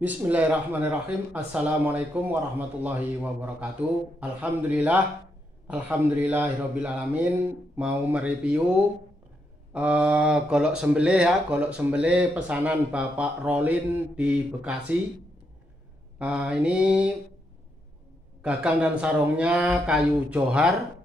Bismillahirrahmanirrahim. Assalamualaikum warahmatullahi wabarakatuh. Alhamdulillah, alhamdulillahirabbil alamin. Mau mereview uh, golok sembelih ya, golok sembelih pesanan Bapak Rolin di Bekasi. Uh, ini gagang dan sarungnya kayu johar.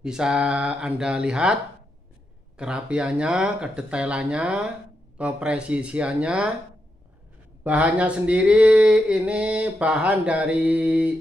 Bisa Anda lihat kerapiannya, kedetailannya, kepresisiannya, bahannya sendiri ini bahan dari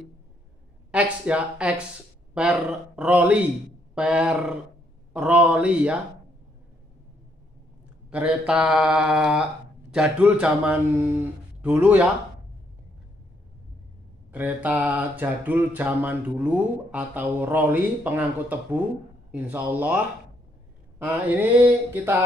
X ya X per roli per roli ya. Kereta jadul zaman dulu ya. Kereta jadul zaman dulu atau roli pengangkut tebu insya Allah. Nah ini kita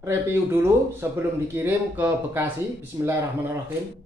review dulu sebelum dikirim ke Bekasi. Bismillahirrahmanirrahim.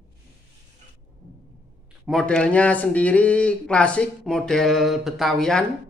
Modelnya sendiri klasik, model Betawian.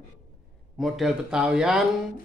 Model Betawian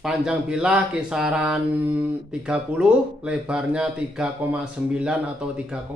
panjang bilah kisaran 30, lebarnya 3,9 atau 3,8.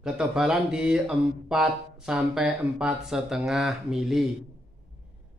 Ketebalan di 4 sampai 4 setengah mili.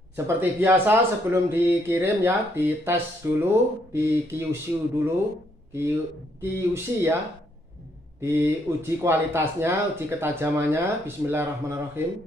Seperti biasa sebelum dikirim ya, dites dulu, di QC dulu, di QC ya. Diuji kualitasnya, uji ketajamannya. Bismillahirrahmanirrahim.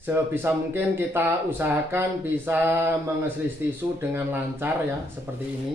Sebisa mungkin kita usahakan bisa mengeselis tisu dengan lancar ya, seperti ini.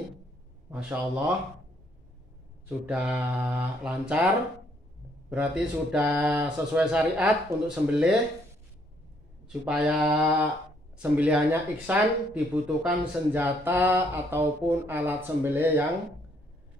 Masya Allah. Sudah lancar. Berarti sudah sesuai syariat untuk sembelih supaya sembelihannya iksan dibutuhkan senjata ataupun alat sembelih yang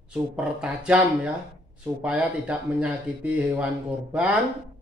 super tajam ya supaya tidak menyakiti hewan kurban.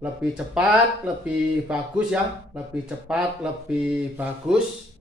Lebih cepat lebih bagus ya lebih cepat lebih bagus.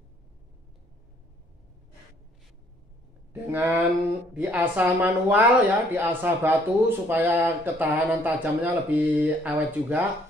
Dengan diasah manual ya diasah batu supaya ketahanan tajamnya lebih awet juga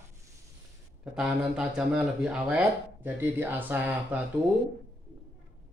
ketahanan tajamnya lebih awet jadi diasah batu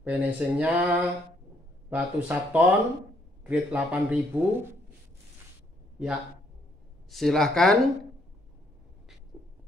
finishingnya batu sabton grade 8000 ya silahkan.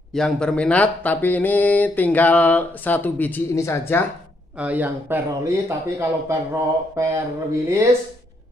Yang berminat tapi ini tinggal satu biji ini saja. Uh, yang per roli tapi kalau per, ro, per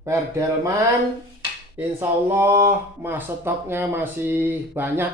per Delman Insya Allah mas stoknya masih banyak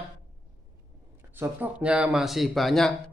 stoknya masih banyak.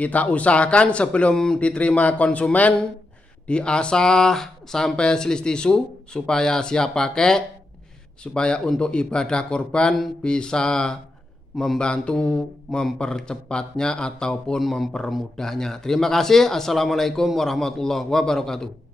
Kita usahakan sebelum diterima konsumen diasah sampai silis tisu supaya siap pakai supaya untuk ibadah korban bisa membantu mempercepatnya ataupun mempermudahnya. Terima kasih. Assalamualaikum warahmatullahi wabarakatuh.